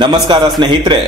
ನಮಸ್ಕಾರ ಸ್ನೇಹಿತರೆ.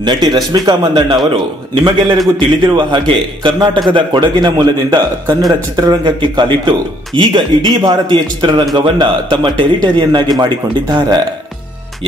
ನಟಿ ರಶ್ಮಿಕಾ ಮಂದಣ್ಣ ಅವರು ನಿಮಗೆಲ್ಲರಿಗೂ ತಿಳಿದಿರುವ ಹಾಗೆ ಕರ್ನಾಟಕದ ಕೊಡಗಿನ ಮೂಲದಿಂದ ಕನ್ನಡ ಚಿತ್ರರಂಗಕ್ಕೆ ಕಾಲಿಟ್ಟು ಈಗ ಇಡೀ ಭಾರತೀಯ ಚಿತ್ರರಂಗವನ್ನ ತಮ್ಮ ಟೆರಿಟರಿಯನ್ನಾಗಿ ಮಾಡಿಕೊಂಡಿದ್ದಾರೆ.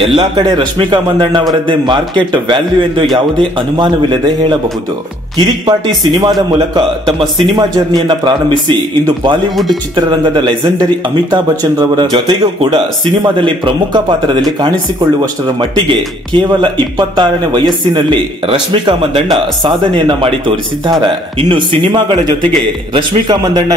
ಎಲ್ಲಾ ಕಡೆ ರಶ್ಮಿಕಾ ಮಂದಣ್ಣ ಅವರದ್ದೇ ಮಾರ್ಕೆಟ್ ವ್ಯಾಲ್ಯೂ ಎಂದು ಯಾವುದೇ ಅನುಮಾನವಿಲ್ಲದೆ ಹೇಳಬಹುದು. ಕಿರಿಕ್ ಪಾಟಿ ಸಿನಿಮಾದ ಮೂಲಕ ತಮ್ಮ ಸಿನಿಮಾ ಜರ್ನಿಯನ್ನ ಪ್ರಾರಂಭಿಸಿ ಇಂದು ಬಾಲಿವುಡ್ ಚಿತ್ರರಂಗದ ಲೆಜೆಂಡರಿ ಅಮಿತಾಬ್ ಬಚ್ಚನ್ ರವರ ಜೊತೆಗೂ ಕೂಡ ಸಿನಿಮಾದಲ್ಲಿ ಪ್ರಮುಖ ಪಾತ್ರದಲ್ಲಿ ಕಾಣಿಸಿಕೊಳ್ಳುವಷ್ಟರ ಮಟ್ಟಿಗೆ ಕೇವಲ ಇಪ್ಪತ್ತಾರನೇ ವಯಸ್ಸಿನಲ್ಲಿ ರಶ್ಮಿಕಾ ಮಂದಣ್ಣ ಸಾಧನೆಯನ್ನ ಮಾಡಿ ತೋರಿಸಿದ್ದಾರೆ. ಇನ್ನು ಸಿನಿಮಾಗಳ ಜೊತೆಗೆ ರಶ್ಮಿಕಾ ಮಂದಣ್ಣ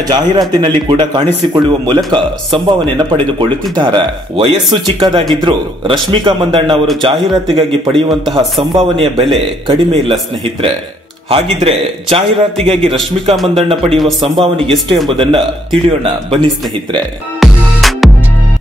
ಜಾಹೀರಾತಿನಲ್ಲಿ ಕೂಡ ಕಾಣಿಸಿಕೊಳ್ಳುವ ಮೂಲಕ ಸಂಭಾವನೆಯನ್ನ ಪಡೆದುಕೊಳ್ಳುತ್ತಿದ್ದಾರೆ. ವಯಸ್ಸು ಚಿಕ್ಕದಾಗಿದ್ರು ರಶ್ಮಿಕಾ ಮಂದಣ್ಣ ಅವರು ಜಾಹೀರಾತಿಗಾಗಿ ಪಡೆಯುವಂತಹ ಸಂಭಾವನೆಯ ಬೆಲೆ ಕಡಿಮೆ ಇಲ್ಲ, ಸ್ನೇಹಿತರೆ. ಹಾಗಿದ್ರೆ ಜಾಹೀರಾತಿಗಾಗಿ ರಶ್ಮಿಕಾ ಮಂದಣ್ಣ ಪಡೆಯುವ ಸಂಭಾವನೆ ಎಷ್ಟು ಎಂಬುದನ್ನ ತಿಳಿಯೋಣ. ಬನ್ನಿ, ಸ್ನೇಹಿತರೆ.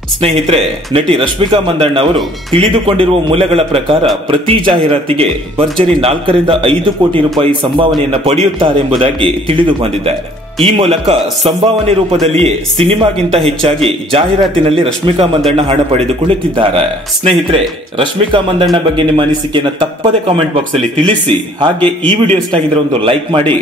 ಸ್ನೇಹಿತರೆ, ನಟಿ ರಶ್ಮಿಕಾ ಮಂದಣ್ಣ ಅವರು ತಿಳಿದುಕೊಂಡಿರುವ ಮೂಲಗಳ ಪ್ರಕಾರ ಪ್ರತಿ ಜಾಹೀರಾತಿಗೆ ಭರ್ಜರಿ ನಾಲ್ಕರಿಂದ ಐದು ಕೋಟಿ ರೂಪಾಯಿ ಸಂಭಾವನೆಯನ್ನ ಪಡೆಯುತ್ತಾರೆ ಎಂಬುದಾಗಿ ತಿಳಿದು ಬಂದಿದೆ ಈ ಮೂಲಕ ಸಂಭಾವನೆ ರೂಪದಲ್ಲಿಯೇ ಸಿನಿಮಾಗಿಂತ ಹೆಚ್ಚಾಗಿ ಜಾಹೀರಾತಿನಲ್ಲಿ ರಶ್ಮಿಕಾ ಮಂದಣ್ಣ ಹಣ ಪಡೆದುಕೊಳ್ಳುತ್ತಿದ್ದಾರೆ ಸ್ನೇಹಿತರೆ, ರಶ್ಮಿಕಾ ಮಂದಣ್ಣ ಬಗ್ಗೆ ನಿಮ್ಮ ಅನಿಸಿಕೆಯನ್ನು ತಪ್ಪದೆ ಕಾಮೆಂಟ್ ಬಾಕ್ಸ್ ಅಲ್ಲಿ ತಿಳಿಸಿ, ಹಾಗೆ ಈ ವಿಡಿಯೋ ಇಷ್ಟ ಒಂದು ಲೈಕ್ ಮಾಡಿ,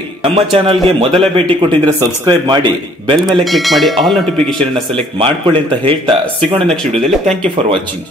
ನಮ್ಮ ಚಾನಲ್ಗೆ ಮೊದಲ ಭೇಟಿ ಕೊಟ್ಟಿದ್ರೆ ಸಬ್ಸ್ಕ್ರೈಬ್ ಮಾಡಿ ಬೆಲ್ ಮೇಲೆ ಕ್ಲಿಕ್ ಮಾಡಿ ಆಲ್ ನೋಟಿಫಿಕೇಶನ್ ಅನ್ನ ಸೆಲೆಕ್ಟ್ ಮಾಡ್ಕೊಳ್ಳಿ ಅಂತ ಹೇಳ್ತಾ ಸಿಗೋಣ ನೆಕ್ಸ್ಟ್ ವಿಡಿಯೋದಲ್ಲಿ ಥ್ಯಾಂಕ್ ಯು ಫಾರ್ ವಾಚಿಂಗ್